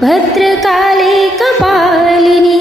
भद्रकाले कपालिनी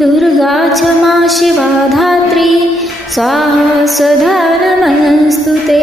दुर्गा क्षमा शिवा धात्री स्वाहा सदा नमस्तु ते।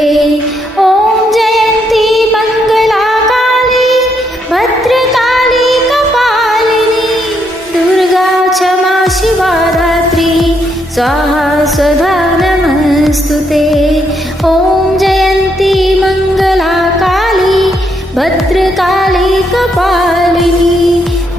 ॐ जयन्ती मङ्गलाकाली भद्रकाली कपालिनी दुर्गा धात्री स्वाहा सदा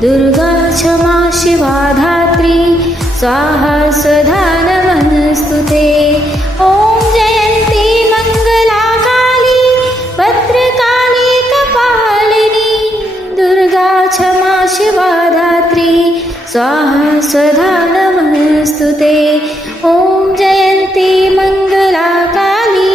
दुर्गा क्षमा शिवा धात्री स्वाहा सदा नमस्तु ते ॐ जयन्ती मङ्गलाकाली भद्रकाली कपालिनी दुर्गा क्षमा शिवा धात्री स्वाहा सदा नमस्तु ते ॐ जयन्ती मङ्गलाकाली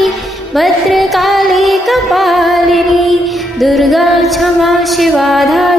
भद्रकाली कपालिनी दुर्गा क्षमा शिवा धात्री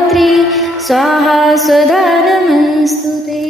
स्वाहा सदा नमस्तु ते।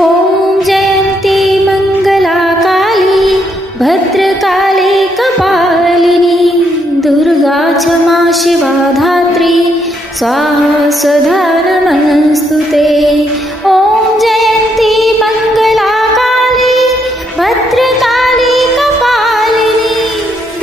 ॐ जयन्ती मङ्गलाकाली भद्रकाली कपालिनी दुर्गा क्षमा शिवा धात्री स्वाहा सदा नमस्तु ते। ॐ जयन्ती मङ्गलाकाली भद्रकाली कपालिनी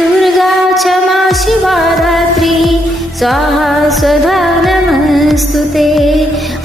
दुर्गा क्षमा शिवा धात्री स्वाहा सदा नमस्तु ते।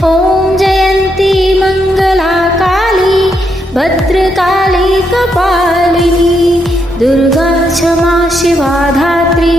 ॐ जयन्ती मङ्गलाकाली भद्रकाली कपालिनी दुर्गा क्षमा शिवा धात्री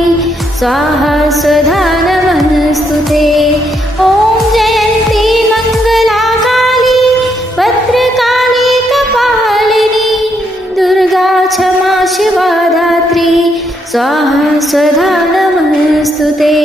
स्वाहा सदा नमस्तु ते। ॐ जयन्ती मङ्गलाकाली भद्रकाली कपालिनी दुर्गा क्षमा शिवा धात्री स्वाहा नमस्तु ते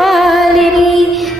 कपालिनी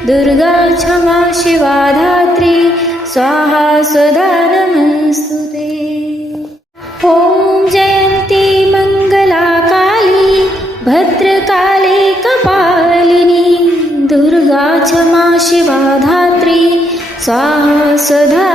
दुर्गा क्षमा शिवा धात्री स्वाहा सदा नमस्तु ते। ॐ जयन्ती मङ्गलाकाली भद्रकाली कपालिनी दुर्गा क्षमा शिवा धात्री स्वाहा सदा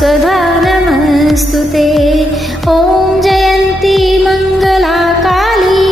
सदा नमस्तु ते ॐ जयन्ती मङ्गलाकाली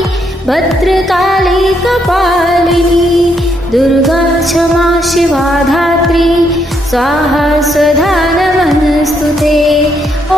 भद्रकाली कपालिनी दुर्गा क्षमा शिवा धात्री स्वाहा सदा नमस्तु ते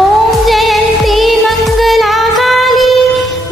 ॐ जयन्ती मङ्गलाकाली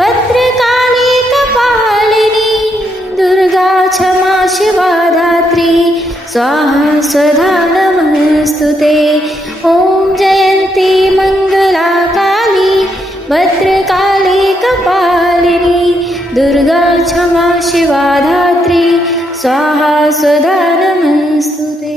भद्रकाली कपालिनी दुर्गा क्षमा शिवा धात्री स्वाहा सदा नमस्तु ते कपालिनी दुर्गा क्षमा शिवा धात्री स्वाहा सदा नमस्तु ते।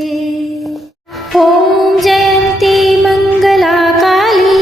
ॐ जयन्ती मङ्गलाकाली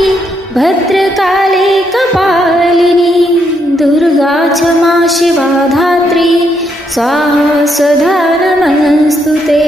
भद्रकाले कपालिनी दुर्गा क्षमा शिवा धात्री स्वाहा सदा नमस्तु ते।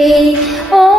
ॐ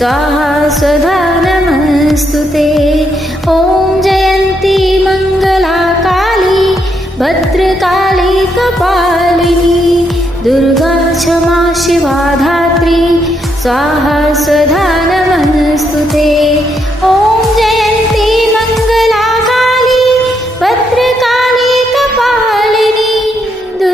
स्वाहा सदा नमस्तु ते। ॐ जयन्ती मङ्गलाकाली भद्रकाली कपालिनी दुर्गा क्षमा शिवा धात्री स्वाहा सदा नमस्तु ते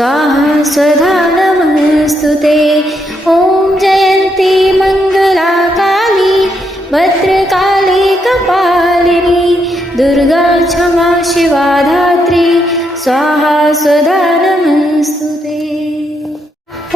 स्वाहा सदा नमस्तु ते ॐ जयन्ती मङ्गलाकाली भद्रकाली कपालिनी दुर्गा क्षमा शिवा धात्री स्वाहा सदा नमस्तु ते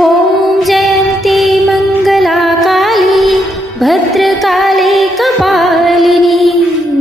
ॐ जयन्ती मङ्गलाकाली भद्रकाली कपालिनी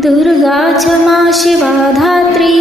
दुर्गा क्षमा शिवा धात्री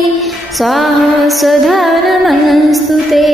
स्वाहा सदा नमस्तु ते।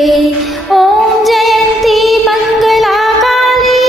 ॐ जयन्ती मङ्गलाकाली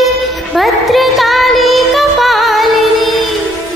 भद्रकाली कपालिनी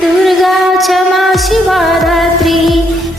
दुर्गा क्षमा शिवा धात्री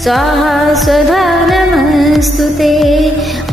स्वाहा सदा नमस्तु ते।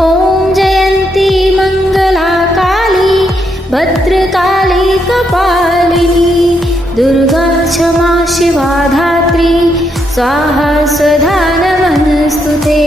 ॐ जयन्ती मङ्गलाकाली भद्रकाली कपालिनी दुर्गा क्षमा शिवा धात्री स्वाहा सदा नमस्तु ते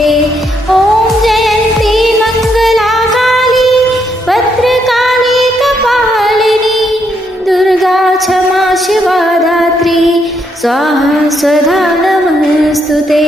ॐ जयन्ती मङ्गलाकाली भद्रकाली कपालिनी दुर्गा क्षमा शिवा धात्री स्वाहा सदा नमस्तु ते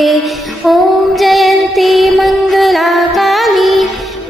ॐ जयन्ती मङ्गलाकाली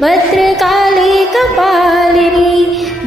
भद्रकाली कपालिनी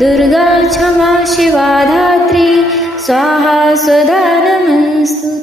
दुर्गा क्षमा शिवा धात्री स्वाहा सदा नमस्तु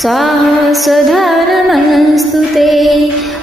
स्वाहा सदा नमस्तु ते।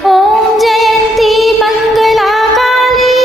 ॐ जयन्ती मङ्गलाकाली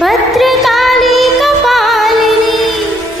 भद्रकाली कपालिनी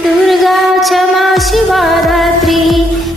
दुर्गा क्षमा शिवा धात्री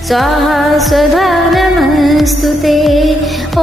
स्वाहा सदा नमस्तु ते।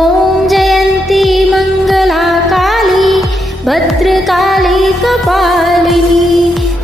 ॐ जयन्ती मङ्गलाकाली भद्रकाली कपालिनी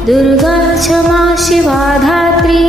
दुर्गा क्षमा शिवा धात्री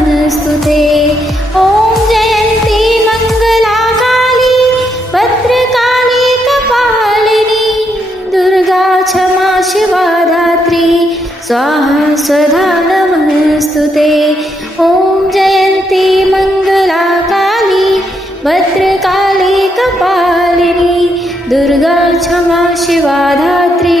शिवाधात्री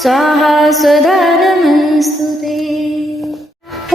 स्वाहा सदा नमस्तु ते।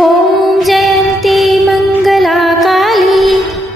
ॐ जयन्ती मङ्गलाकाली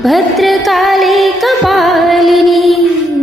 भद्रकाली कपालिनी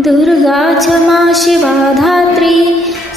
दुर्गा क्षमा शिवाधात्री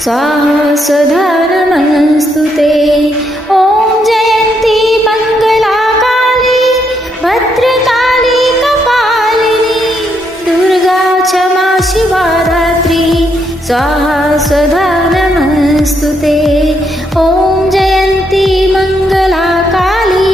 स्वाहा सदा नमस्तु ते। स्वाहा सदा नमस्तु ते। ॐ जयन्ती मङ्गलाकाली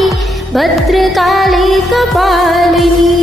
भद्रकाली कपालिनी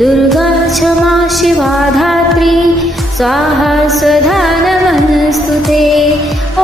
दुर्गा क्षमा शिवा धात्री स्वाहा सदा नमस्तु ते।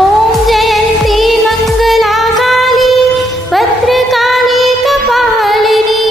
ॐ जयन्ती मङ्गलाकाली भद्रकाली कपालिनी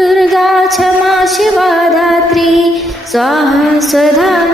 दुर्गा क्षमा शिवा धात्री स्वाहा सदा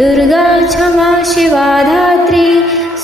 दुर्गा क्षमा शिवा धात्री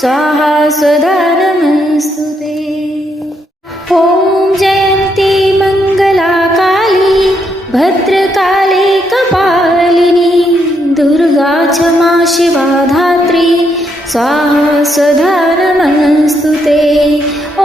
स्वाहा सदा नमस्तु ते। ॐ जयन्ती मङ्गलाकाली भद्रकाली कपालिनी दुर्गा क्षमा शिवा धात्री स्वाहा सदा नमस्तु ते।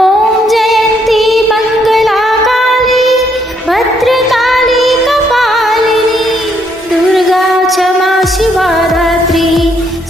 ॐ जयन्ती मङ्गलाकाली भद्रकाली कपालिनी दुर्गा क्षमा शिवा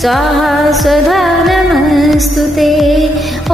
स्वाहा सदा नमस्तु ते।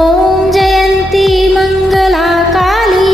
ॐ जयन्ती मङ्गलाकाली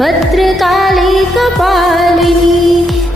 भद्रकाली कपालिनी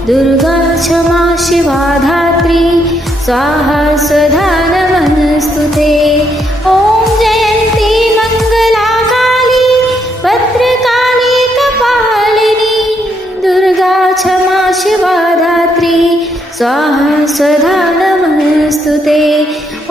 दुर्गा क्षमा शिवा धात्री स्वाहा सदा नमस्तु ते। ॐ जयन्ती मङ्गलाकाली भद्रकाली कपालिनी दुर्गा क्षमा शिवा धात्री स्वाहा सदा नमस्तु ते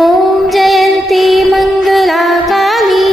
ॐ जयन्ती मङ्गलाकाली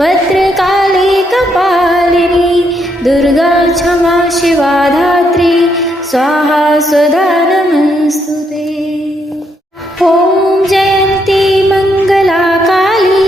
भद्रकाली कपालिनी दुर्गा क्षमा शिवा धात्री स्वाहा सदा नमस्तु ते ॐ जयन्ती मङ्गलाकाली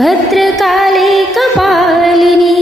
भद्रकाली कपालिनी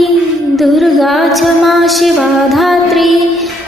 दुर्गा क्षमा शिवा धात्री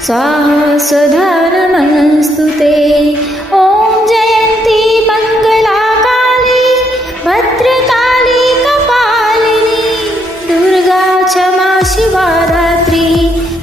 स्वाहा सदा नमस्तु ते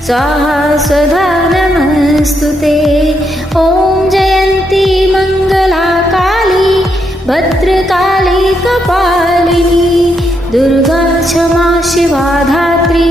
स्वाहा सदा नमस्तु ते। ॐ जयन्ती मङ्गलाकाली भद्रकाली कपालिनी दुर्गा क्षमा शिवा धात्री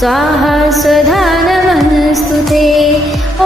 स्वाहा सदा नमस्तु ते।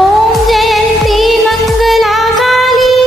ॐ जयन्ती मङ्गलाकाली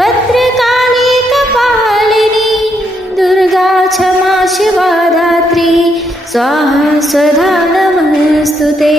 भद्रकाली कपालिनी दुर्गा क्षमा शिवा धात्री स्वाहा सदा नमस्तु ते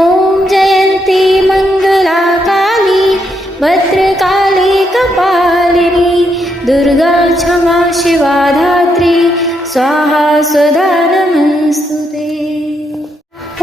ॐ जयन्ती मङ्गलाकाली भद्रकाली कपालिनी दुर्गा क्षमा शिवा धात्री स्वाहा सदा नमस्तु ते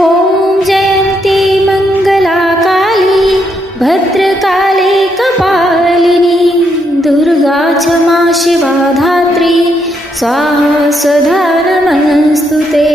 ॐ जयन्ती मङ्गला काली भद्रकाले कपालिनी दुर्गा क्षमा शिवा धात्री स्वाहा सदा नमस्तु ते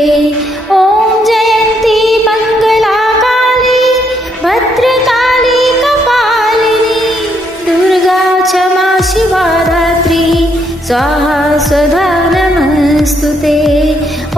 स्वाहा सदा नमस्तु ते।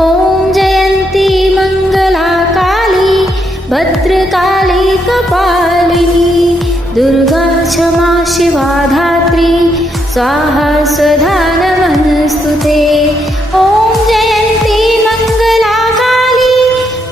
ॐ जयन्ती मङ्गला काली भद्रकाली कपालिनी दुर्गा क्षमा शिवा धात्री सदा नमस्तु ते। ॐ जयन्ती मङ्गला काली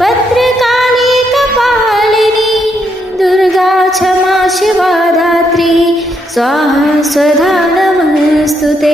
भद्रकाली कपालिनी दुर्गा क्षमा शिवा धात्री स्वाहा नमस्तु ते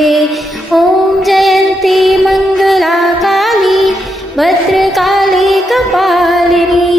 कपालिनी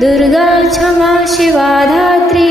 दुर्गा क्षमा शिवा धात्री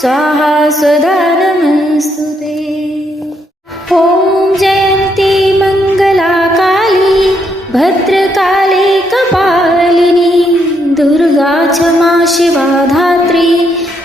स्वाहा सदा नमस्तु ते। ॐ जयन्ती मङ्गला काली भद्रकाली कपालिनी दुर्गा क्षमा शिवा धात्री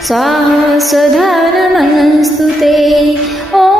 स्वाहा सदा नमस्तु ते। ॐ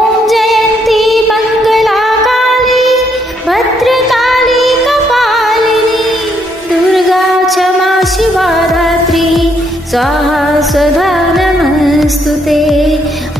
स्वाहा सदा नमस्तु ते।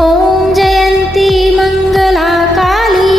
ॐ जयन्ती मङ्गला काली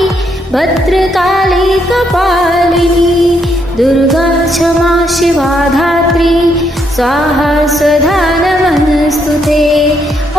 भद्रकाली कपालिनी दुर्गा क्षमा शिवा धात्री स्वाहा नमस्तु ते।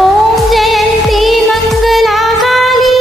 ॐ जयन्ती मङ्गला काली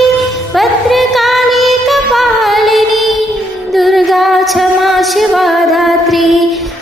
भद्रकाली कपालिनी दुर्गा क्षमा शिवा धात्री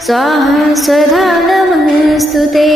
स्वाहा सदा नमस्तु ते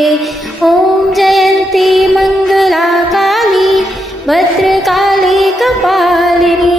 ॐ जयन्ती मङ्गला काली भद्रकाली कपालिनी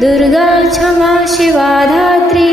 दुर्गा क्षमा शिवा धात्री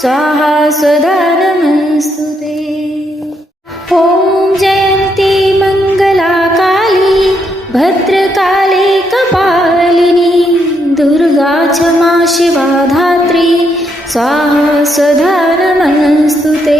स्वाहा सदा नमस्तु ते ॐ जयन्ती मङ्गला काली भद्रकाली कपालिनी दुर्गा क्षमा शिवा धात्री स्वाहा सदा नमस्तु ते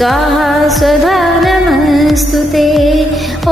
स्वाहा नमस्तु ते।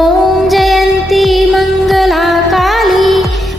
ॐ जयन्ती मङ्गला काली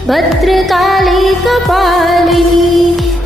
भद्रकाली कपालिनी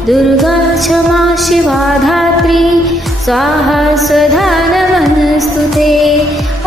दुर्गा क्षमा शिवा धात्री स्वाहा नमस्तु ते।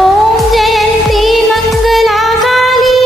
ॐ जयन्ती मङ्गला काली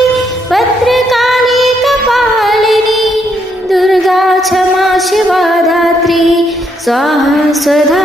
भद्रकाली कपालिनी दुर्गा क्षमा शिवा धात्री स्वाहा सदा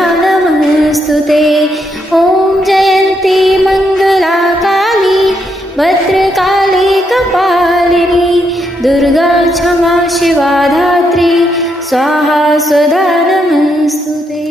क्षमा शिवा धात्री स्वाहा सदा नमस्तु ते।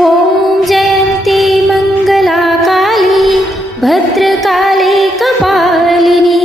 ॐ जयन्ती मङ्गला काली भद्रकाली कपालिनी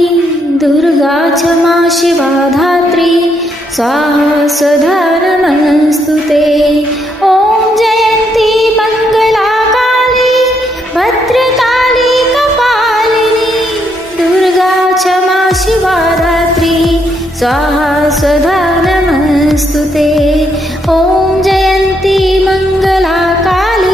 दुर्गा क्षमा शिवा धात्री स्वाहा सदा नमस्तु ते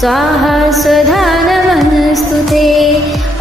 स्वाहा नमस्तु ते।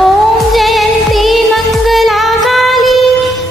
ॐ जयन्ती मङ्गला काली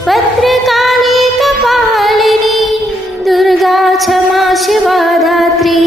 भद्रकाली कपालिनी दुर्गा क्षमा शिवा धात्री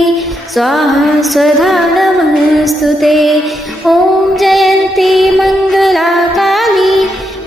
स्वाहा सदा नमस्तु ते। ॐ जयन्ती मङ्गला काली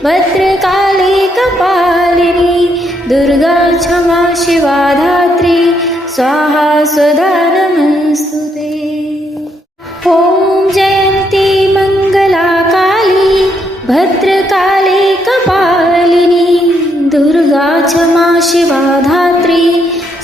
भद्रकाली कपालिनी दुर्गा क्षमा शिवा धात्री स्वाहा सदा नमस्तु शिवा धात्री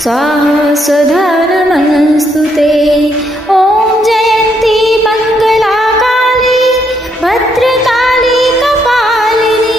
स्वाहा सदा नमस्तु ते। ॐ जयन्ती मङ्गला काली भद्रकाली कपालिनी।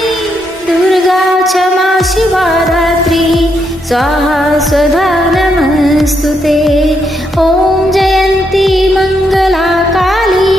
दुर्गा क्षमा स्वाहा सदा नमस्तु ते। ॐ जयन्ती मङ्गलाकाली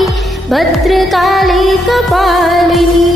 भद्रकाली कपालिनी।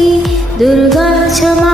दुर्गा क्षमा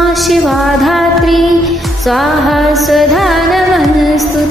स्वाहा सदा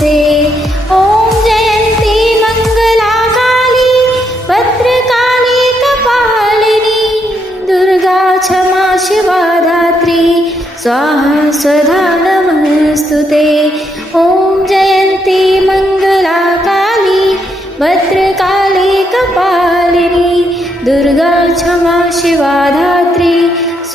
ते ॐ जयन्ती मङ्गलाकाली भद्रकाली कपालिनी दुर्गा क्षमा शिवा धात्री स्वाहा सदा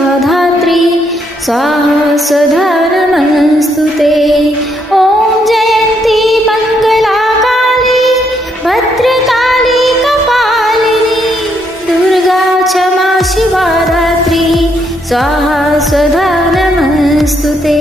धात्री स्वाहा सदा नमस्तु ते। ॐ जयन्ती मङ्गलाकाली भद्रकाली कपालिनी दुर्गा क्षमा शिवा धात्री स्वाहा सदा नमस्तु ते।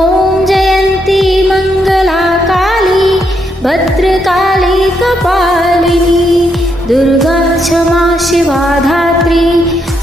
ॐ जयन्ती मङ्गलाकाली भद्रकाली कपालिनी दुर्गा क्षमा शिवा धात्री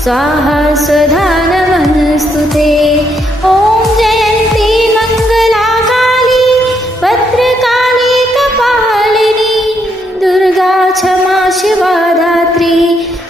स्वाहा सदा ते ॐ जयन्ती मङ्गलाकाली भद्रकाली कपालिनी दुर्गा क्षमा शिवा धात्री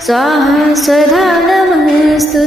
स्वाहा सदा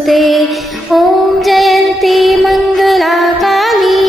ते ॐ जयन्ती मङ्गलाकाली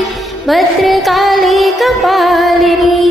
भद्रकाली कपालिनी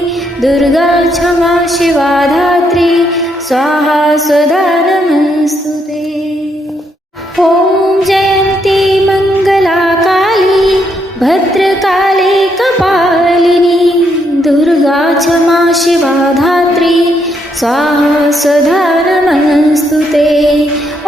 दुर्गा क्षमा शिवा धात्री स्वाहा सदा ते ॐ जयन्ती मङ्गलाकाली भद्रकाली कपालिनी दुर्गा क्षमा शिवा धात्री स्वाहा सदा नमस्तु ते।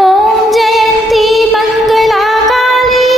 ॐ जयन्ती मङ्गलाकाली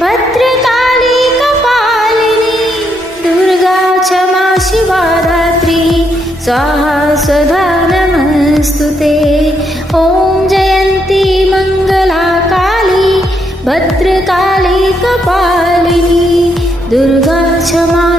भद्रकाली कपालिनी दुर्गा क्षमा शिवा धात्री स्वाहा सदा भद्रकाली कपालिनी दुर्गा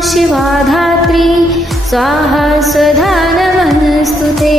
शिवा धात्री स्वाहा नमस्तु ते।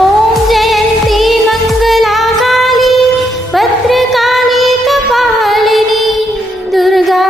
ॐ जयन्ती मङ्गलाकाली भद्रकाली कपालिनी दुर्गा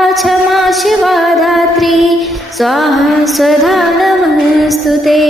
शिवा धात्री स्वाहा नमस्तु ते।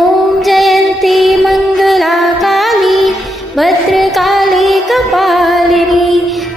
ॐ जयन्ती मङ्गलाकाली भद्रकाली कपालिनी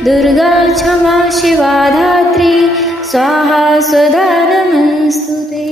दुर्गा क्षमा शिवा धात्री स्वाहा सदा नमस्तु ते।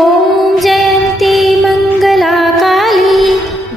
ॐ जयन्ती मङ्गलाकाली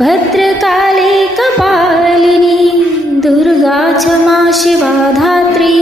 भद्रकाली कपालिनी दुर्गा क्षमा शिवा धात्री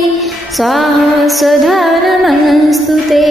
स्वाहा सदा नमस्तु ते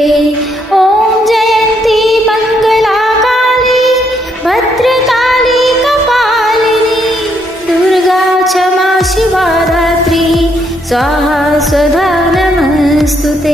स्वाहा सदा नमस्तु ते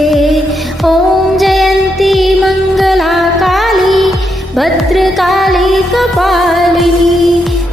ॐ जयन्ती मङ्गलाकाली भद्रकाली कपालिनी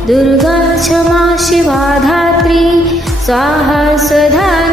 दुर्गा क्षमा शिवा धात्री स्वाहा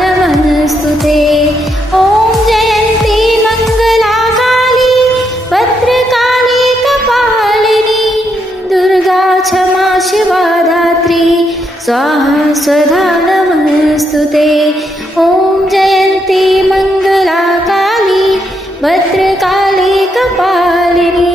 नमस्तु ते ॐ जयन्ती मङ्गलाकाली भद्रकाली कपालिनी दुर्गा क्षमा शिवा धात्री स्वाहा सदा ॐ जयन्ती मङ्गलाकाली भद्रकाली कपालिनी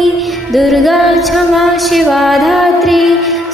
दुर्गा क्षमा शिवा धात्री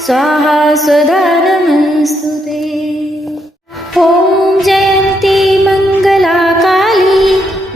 स्वाहा सदा नमस्तु ते ॐ जयन्ती मङ्गलाकाली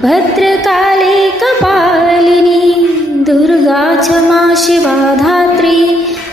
भद्रकाली कपालिनी दुर्गा क्षमा शिवा धात्री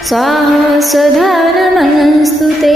स्वाहा सदा नमस्तु ते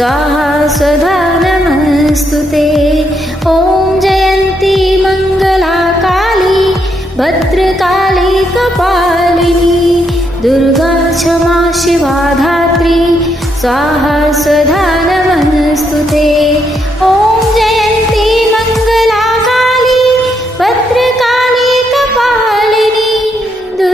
स्वाहा सदा नमस्तु ते ॐ जयन्ती मङ्गलाकाली भद्रकाली कपालिनी दुर्गा क्षमा शिवा धात्री स्वाहा सदा नमस्तु ते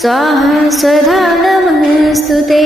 स्वाहा सदा नमः नमस्तु ते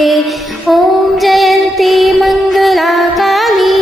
ॐ जयन्ती मङ्गलाकाली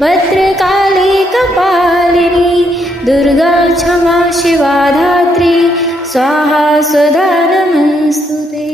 भद्रकाली कपालिनी दुर्गा क्षमा शिवा धात्री स्वाहा स्वधा नमस्तु ते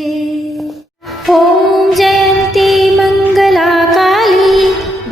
ॐ जयन्ती मङ्गलाकाली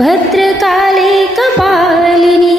भद्रकाली कपालिनी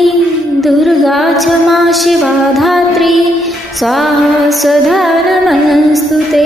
दुर्गा क्षमा शिवा धात्री स्वाहा स्वधा नमस्तु ते।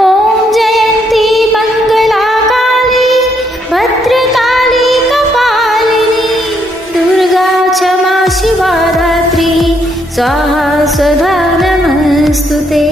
ॐ जयन्ती मङ्गलाकाली भद्रकाली कपालिनी दुर्गा धात्री स्वाहा स्वधा नमस्तु ते।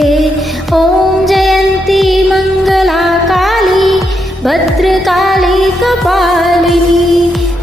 ॐ जयन्ती मङ्गलाकाली भद्रकाली कपालिनी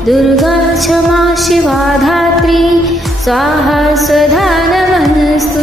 दुर्गा क्षमा शिवा धात्री स्वाहा स्वधा नमस्तु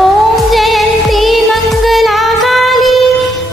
ॐ जयन्ती मङ्गलाकाली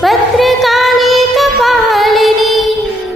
भद्रकाली कपालिनी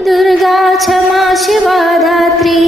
दुर्गा क्षमा शिवाधात्री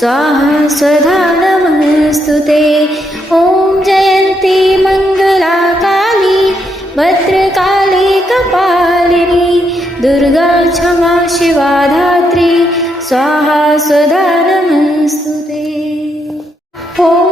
स्वाहा स्वधा नमस्तु ते ॐ जयन्ती मङ्गलाकाली भद्रकाली कपालिनी दुर्गा क्षमा शिवाधात्री स्वाहा स्वधा नमस्तु ते ॐ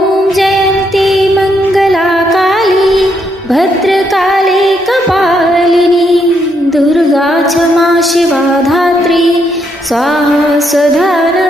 शिवा धात्री स्वाहा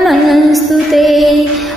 नमस्तु ते।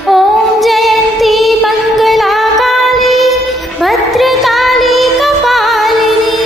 ॐ जयन्ती मङ्गलाकाली भद्रकाली कपालिनी।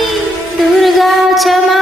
दुर्गा क्षमा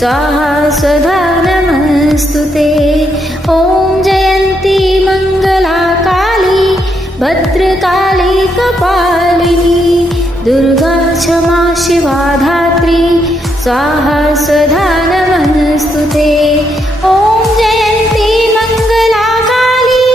स्वाहा स्वधा नमस्तु ते। ॐ जयन्ती मङ्गलाकाली भद्रकाली कपालिनी। दुर्गा स्वाहा स्वधा ते। ॐ जयन्ती मङ्गलाकाली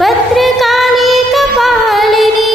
भद्रकाली कपालिनी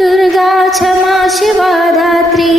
दुर्गा क्षमा शिवाधात्री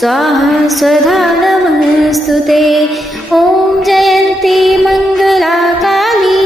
स्वाहा स्वधा ते। ॐ जयन्ती मङ्गलाकाली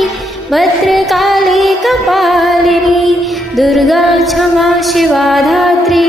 भद्रकाली कपालिनी दुर्गा क्षमा शिवाधात्री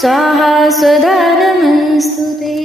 स्वाहा स्वधा ते।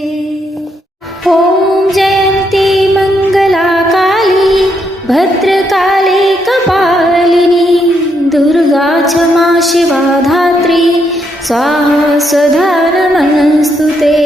स्वाहा स्वधा नमस्तु ते।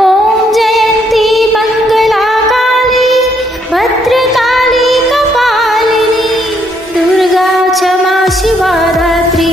ॐ जयन्ती मङ्गलाकाली भद्रकाली कपालिनी दुर्गा क्षमा शिवा धात्री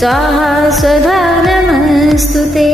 स्वाहा स्वधा नमस्तु ते।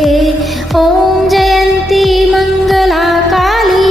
ॐ जयन्ती मङ्गलाकाली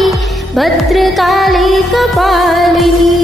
भद्रकाली कपालिनी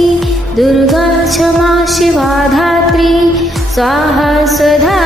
दुर्गा क्षमा शिवा धात्री स्वाहा स्वधा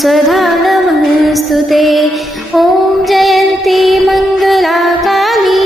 स्वधा नमस्तु ते। ॐ जयन्ती मङ्गलाकाली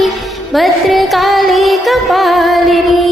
भद्रकाली कपालिनी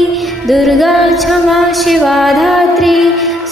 दुर्गा क्षमा शिवा धात्री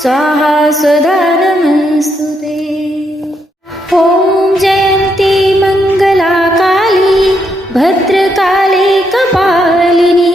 स्वाहा स्वधा नमस्तु ते। ॐ जयन्ती मङ्गलाकाली भद्रकाली कपालिनी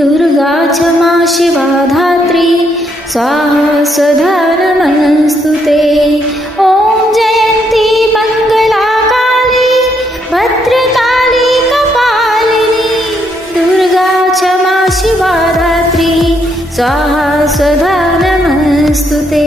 दुर्गा क्षमा शिवा धात्री स्वाहा स्वधा नमस्तु ते स्वाहा स्वधानमस्तुते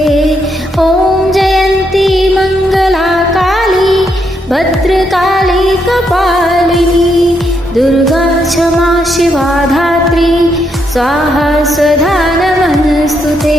ॐ जयन्ती मङ्गलाकाली भद्रकाली कपालिनी कपाली दुर्गाक्षमा शिवाधात्री स्वाहा स्वधानमनस्तुते